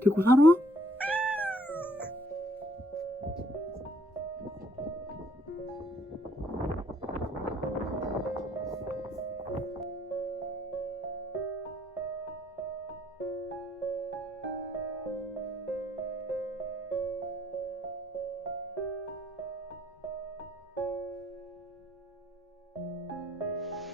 데리고 살아?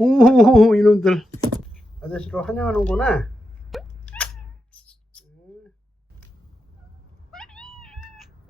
오 이놈들. 아저씨로 환영하는구나.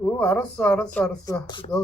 어 알았어 알았어 알았어. 너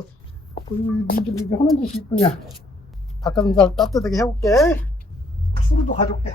어, 니들 이렇게 하는 짓이 이쁘냐? 닭가슴살 따뜻하게 해볼게. 추루도 가져올게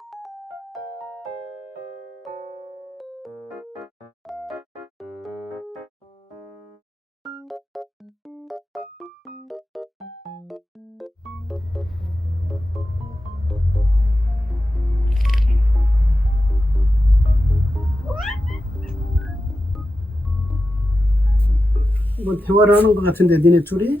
뭐 대화를 하는 것 같은데 니네 둘이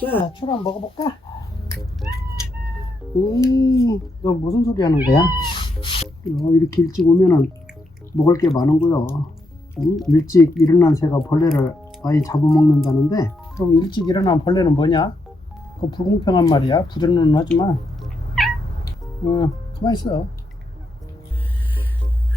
자 한번 먹어볼까? 음너 무슨 소리 하는 거야? 어, 이렇게 일찍 오면은 먹을 게 많은 거요 음? 일찍 일어난 새가 벌레를 많이 잡아먹는다는데 그럼 일찍 일어난 벌레는 뭐냐? 그 불공평한 말이야. 부드러운 하지만 어 가만히 있어.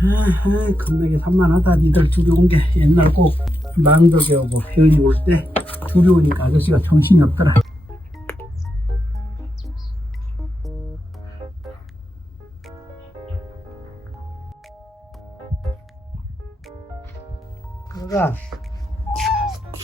아, 아, 겁나게 산만하다. 니들 온게 옛날 꼭 망덕이 오고 혜은이 올때 오니까 아저씨가 정신이 없더라. 그러가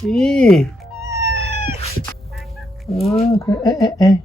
이 응, 그래, 에, 에, 에.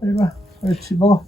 빨리 봐. 옳지, 먹어.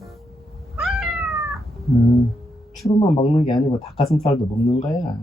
음, 추루만 먹는 게 아니고 닭가슴살도 먹는 거야.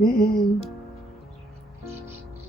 에, 에.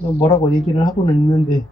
너 뭐라고 얘기를 하고는 있는데,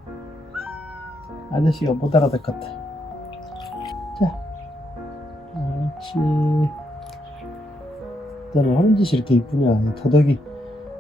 아저씨가 못 알아듣 것 같아. 자, 옳지. 너는 하는 짓이 이렇게 이쁘냐. 더덕이,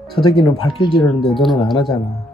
더덕이는 발길질하는데 너는 안 하잖아.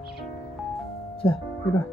자, 이리 와.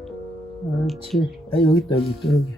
옳지. 아, 여기 있다, 여기 있다, 여기.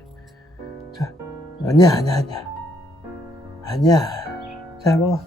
자, 아니야, 아니야, 아니야. 아니야. 자, 먹어.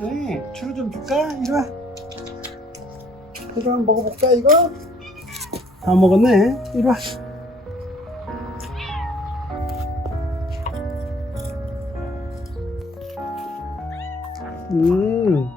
네, 추루 좀 줄까? 이리 와. 이거 한번 먹어볼까, 이거? 다 먹었네. 이리 와. 음.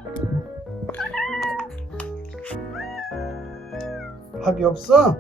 밥이 없어?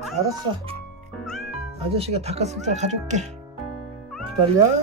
알았어. 아저씨가 닭가슴살 가져올게. 기다려.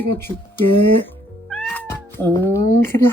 아저씨가 줄게. 응, 그래.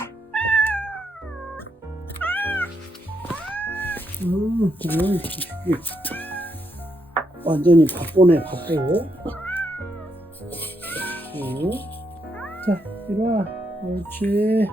음. 이게 완전히 바쁘네, 바쁘고. 응. 자, 이리 와. 옳지.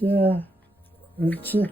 자, 옳지.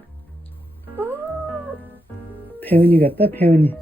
태은이 같다, 태은이.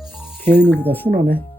태은이보다 순하네.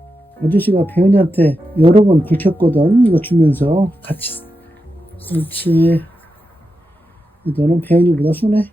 아저씨가 배은이한테 여러 번 긁혔거든. 이거 주면서 같이. 그렇지. 너는 배은이보다 순해.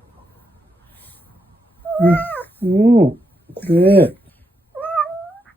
응, 응, 그래.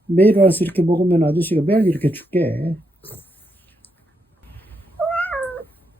매일 와서 이렇게 먹으면 아저씨가 매일 이렇게 줄게.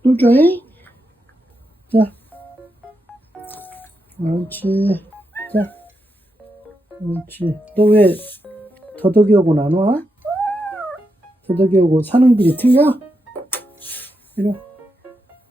또 줘? 자. 그렇지. 자. 그렇지. 너 왜 더덕이 오고 안 와? 더덕이 오고 사는 길이 틀려? 이리 와.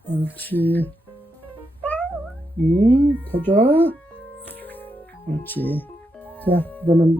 그렇지. 응, 더 줘. 그렇지. 자, 너는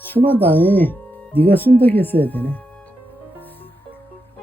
순하다. 잉. 네가 순덕이 했어야 되네.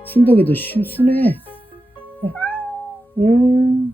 순덕이도 쉬- 순해. 자, 음.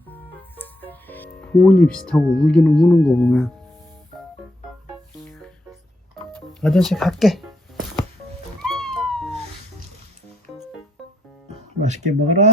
보온이 비슷하고 울기는 우는 거 보면. 아저씨 갈게. 맛있게 먹어라.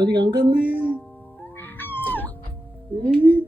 아직 안 갔네. 응?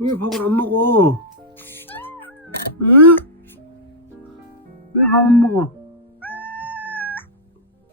왜 밥을 안 먹어? 응? 왜 밥 안 먹어?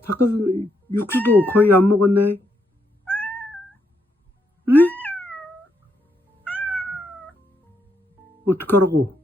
닭가슴 육수도 거의 안 먹었네. 응? 어떡하라고?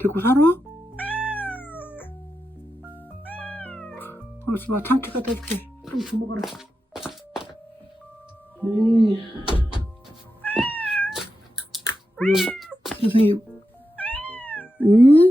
데리고 살아? 가만있어 봐 참치 갖다 줄게 참치 먹어라. 에이 선생님. 응?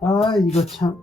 아 이거 참.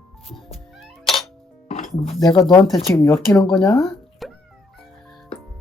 내가 너한테 지금 엮이는 거냐?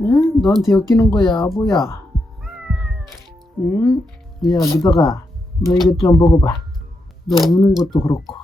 응? 너한테 엮이는 거야 뭐야. 응? 야 믿어가. 너 이것 좀 먹어봐. 너 우는 것도 그렇고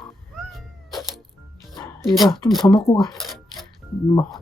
이라 좀더 먹고 가.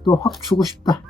너 확 주고 싶다.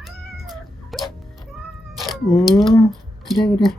음 그래 그래.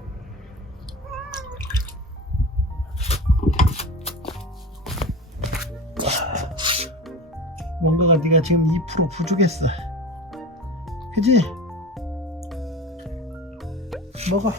뭔가가 네가 지금 2% 부족했어. 그지? 먹어.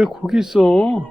왜 거기 있어?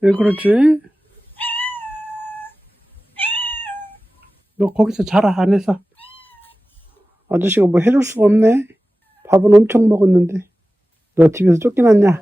왜 그러지? 너 거기서 자라 안에서 아저씨가 뭐 해줄 수가 없네 밥은 엄청 먹었는데 너 집에서 쫓겨났냐?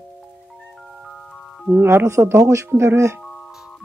응 알았어 너 하고 싶은 대로 해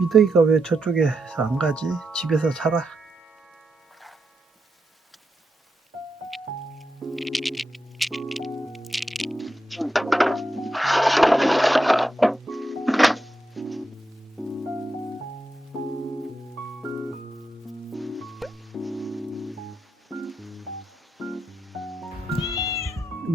미덕이가 왜 저쪽에서 안 가지? 집에서 자라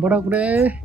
뭐라 그래?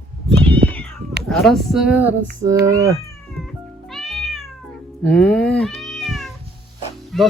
알았어, 알았어. 응. 너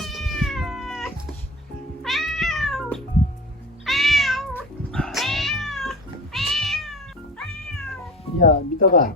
야, 미더가.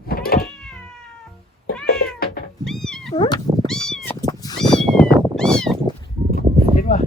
이리 와.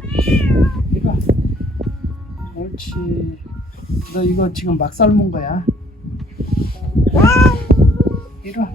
이리 와. 옳지. 너 이거 지금 막 삶은 거야. 이리 와.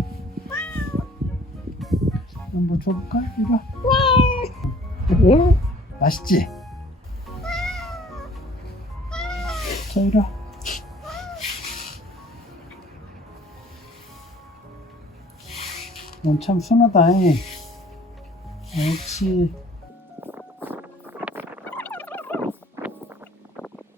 한번 줘볼까? 이리 와. 응? 맛있지? 자, 이리 와. 넌 참 순하다. 잉. 옳지.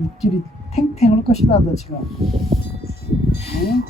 입질이 탱탱할 것이다, 너 지금. 응?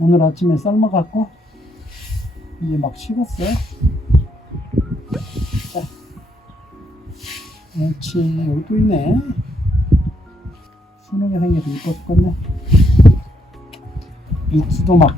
오늘 아침에 삶아갖고 이제 막 식었어. 자, 옳지. 여기 또 있네. 순하게 생겨서 이뻐 죽겠네. 육수도 막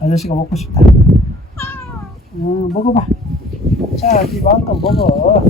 아저씨가 먹고 싶다. 음, 먹어봐. 자, 네 마음껏 먹어.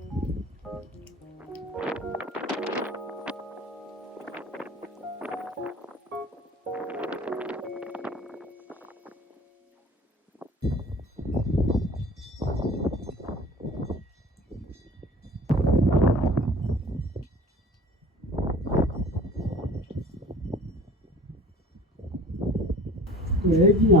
애기냐?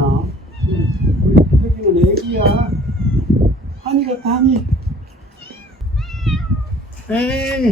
우리 애기는 애기야. 같아, 한이. 에이.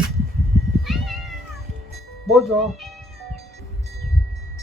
뭐 줘?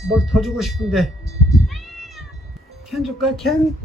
뭘더 주고 싶은데. 캔 줄까, 캔?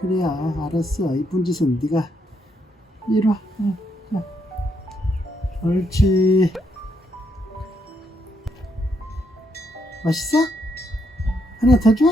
그래야, 알았어. 이쁜 짓은 네가 이리 와. 응, 자. 옳지. 맛있어? 하나 더 줘?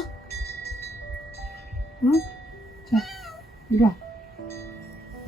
응? 자, 이리 와.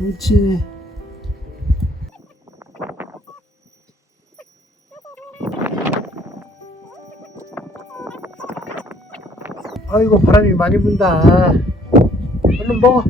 옳지. 아이고, 바람이 많이 분다. 얼른 먹어.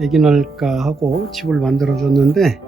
애기 낳을까 하고 집을 만들어 줬는데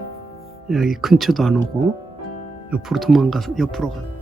여기 근처도 안 오고 옆으로 도망가서 옆으로 가.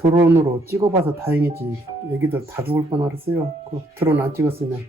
드론으로 찍어봐서 다행이지. 애기들 다 죽을 뻔 알았어요. 그 드론 안 찍었으면